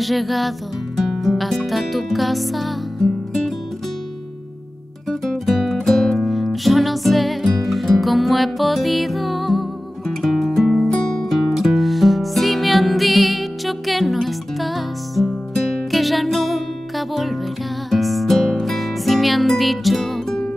llegado hasta tu casa. Yo no sé cómo he podido. Si me han dicho que no estás, que ya nunca volverás. Si me han dicho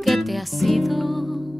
que te has ido.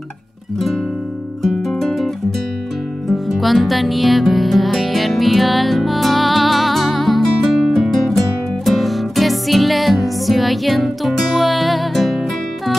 Cuánta nieve hay en mi alma. En tu puerta.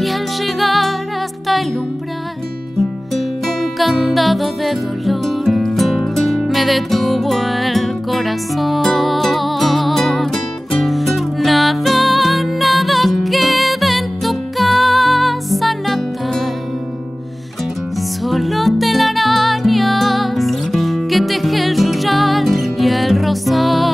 Y al llegar hasta el umbral, un candado de dolor me detuvo el corazón.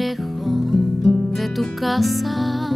de tu casa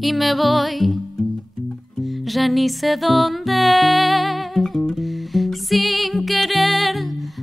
y me voy, ya ni sé dónde. Sin querer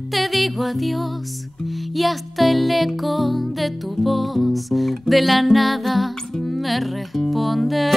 te digo adiós y hasta el eco de tu voz de la nada me responde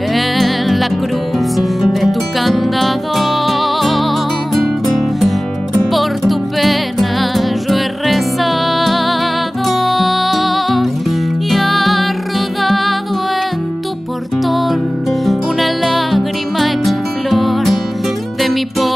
en la cruz mi poder.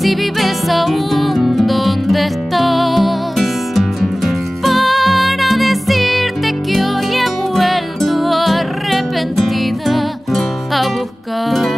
si vives aún donde estás, para decirte que hoy he vuelto arrepentida a buscar.